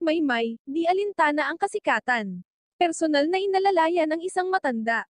Maymay, di alintana ang kasikatan. Personal na inalalayan ng isang matanda.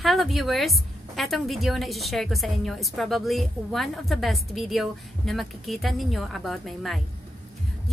Hello viewers! Etong video na isi-share ko sa inyo is probably one of the best video na makikita ninyo about Maymay.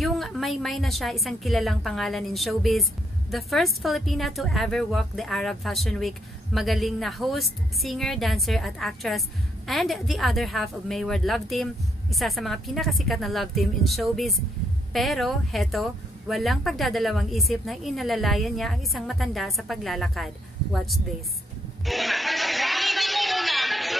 Yung Maymay na siya isang kilalang pangalan in showbiz, the first Filipina to ever walk the Arab Fashion Week, magaling na host, singer, dancer at actress, and the other half of Mayward Love Team, isa sa mga pinakasikat na love team in showbiz. Pero, heto, walang pagdadalawang isip na inalalayan niya ang isang matanda sa paglalakad. Watch this.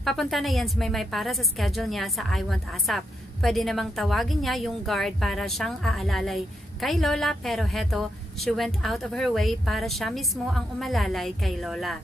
Papunta na yan si Maymay para sa schedule niya sa I Want ASAP. Pwede namang tawagin niya yung guard para siyang aalalay kay Lola pero heto, she went out of her way para siya mismo ang umalalay kay Lola.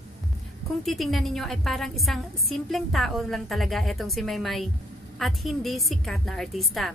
Kung titingnan ninyo ay parang isang simpleng tao lang talaga etong si Maymay at hindi sikat na artista.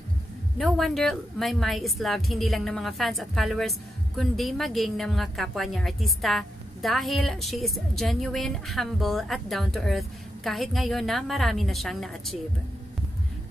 No wonder Maymay is loved hindi lang ng mga fans at followers kundi maging ng mga kapwa niya artista dahil she is genuine, humble at down to earth kahit ngayon na marami na siyang na-achieve.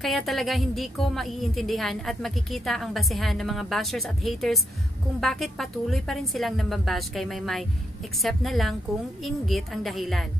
Kaya talaga hindi ko maiintindihan at makikita ang basehan ng mga bashers at haters kung bakit patuloy pa rin silang nambabash kay Maymay except na lang kung inggit ang dahilan.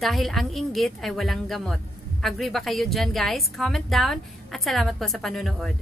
Dahil ang inggit ay walang gamot. Agree ba kayo dyan guys? Comment down at salamat po sa panunood.